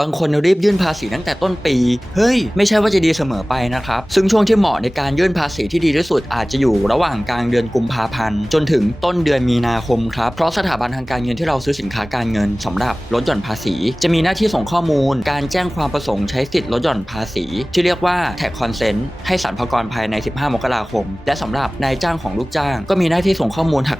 บางคนรีบยื่นภาษีตั้งแต่ต้นปี เฮ้ย ไม่ใช่ว่าจะดีเสมอไปนะครับ ซึ่งช่วงที่เหมาะในการยื่นภาษีที่ดีที่สุดอาจจะอยู่ระหว่างกลางเดือนกุมภาพันธ์ จนถึงต้นเดือนมีนาคมครับ เพราะสถาบันทางการเงินที่เราซื้อสินค้าการเงินสำหรับลดหย่อนภาษี จะมีหน้าที่ส่งข้อมูล การแจ้งความประสงค์ใช้สิทธิ์ลดหย่อนภาษี ที่เรียกว่าแท็กคอนเซนต์ให้สรรพากรภายใน 15 มกราคม และสำหรับนายจ้างของลูกจ้าง ก็มีหน้าที่ส่งข้อมูลหัก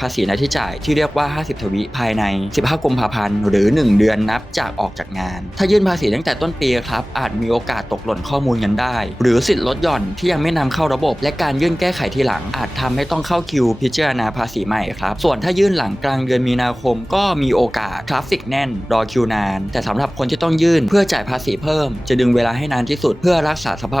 ภาษีหน้าที่จ่ายที่เรียกว่า 50 ทวิภายใน 15 กุมภาพันธ์หรือ 1 เดือนนับจากออกจากงาน ถ้ายื่นภาษีตั้งแต่ต้นปีครับ อาจมีโอกาสตกหล่นข้อมูลกันได้ หรือสิทธิ์ลดหย่อนที่ยังไม่นำเข้าระบบ และการยื่นแก้ไขทีหลัง อาจทำให้ต้องเข้าคิวพิจารณาภาษีใหม่ครับ ส่วนถ้ายื่นหลังกลางเดือนมีนาคม ก็มีโอกาสทราฟฟิกแน่น รอคิวนาน แต่สำหรับคนที่ต้องยื่นเพื่อจ่ายภาษีเพิ่ม จะดึงเวลาให้นานที่สุดเพื่อรักษาสภา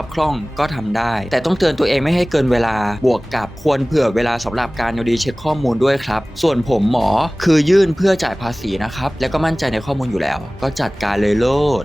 พคล่องก็ทำได้ แต่ต้องเตือนตัวเองไม่ให้เกินเวลาบวกกับควรเผื่อเวลาสำหรับการดีเช็คข้อมูลด้วยครับ ส่วนผมหมอคือยื่นเพื่อจ่ายภาษีนะครับ แล้วก็มั่นใจในข้อมูลอยู่แล้ว ก็จัดการเลยโลด